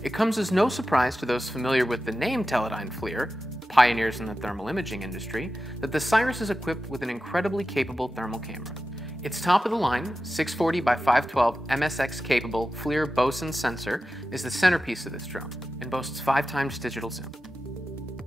It comes as no surprise to those familiar with the name Teledyne FLIR, pioneers in the thermal imaging industry, that the SIRAS is equipped with an incredibly capable thermal camera. Its top of the line, 640 by 512 MSX capable FLIR boson sensor is the centerpiece of this drone and boasts 5 times digital zoom.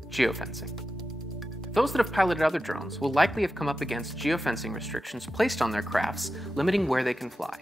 Geofencing. Those that have piloted other drones will likely have come up against geofencing restrictions placed on their crafts, limiting where they can fly.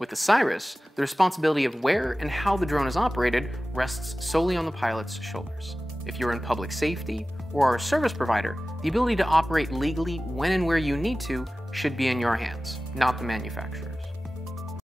With the SIRAS, the responsibility of where and how the drone is operated rests solely on the pilot's shoulders. If you're in public safety or are a service provider, the ability to operate legally when and where you need to should be in your hands, not the manufacturer.